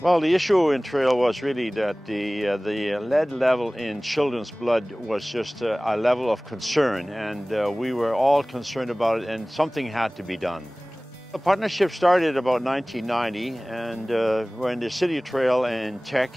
Well, the issue in trail was really that the, uh, the lead level in children's blood was just uh, a level of concern, and uh, we were all concerned about it, and something had to be done. The partnership started about 1990, and uh, when the City of Trail and Teck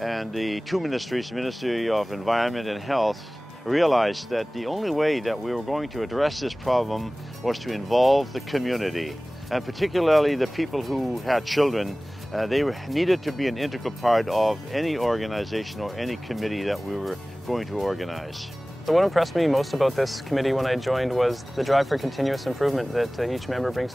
and the two ministries, Ministry of Environment and Health, realized that the only way that we were going to address this problem was to involve the community, and particularly the people who had children uh, they needed to be an integral part of any organization or any committee that we were going to organize. So what impressed me most about this committee when I joined was the drive for continuous improvement that uh, each member brings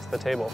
to the table.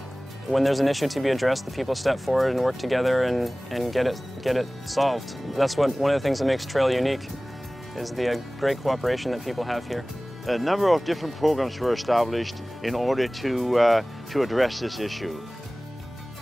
When there's an issue to be addressed, the people step forward and work together and, and get, it, get it solved. That's what, one of the things that makes Trail unique, is the uh, great cooperation that people have here. A number of different programs were established in order to, uh, to address this issue.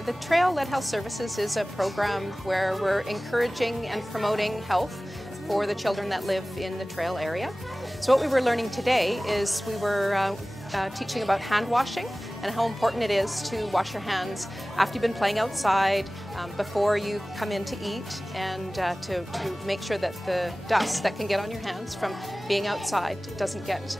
The Trail Lead Health Services is a program where we're encouraging and promoting health for the children that live in the trail area. So what we were learning today is we were uh, uh, teaching about hand washing and how important it is to wash your hands after you've been playing outside, um, before you come in to eat, and uh, to, to, make sure that the dust that can get on your hands from being outside doesn't get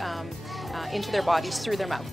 um, uh, into their bodies through their mouth.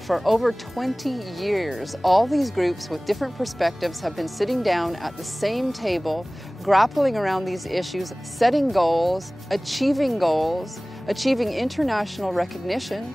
For over 20 years, all these groups with different perspectives have been sitting down at the same table, grappling around these issues, setting goals, achieving goals, achieving international recognition,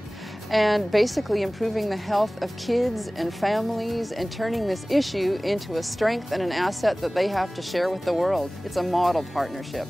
and basically improving the health of kids and families and turning this issue into a strength and an asset that they have to share with the world. It's a model partnership.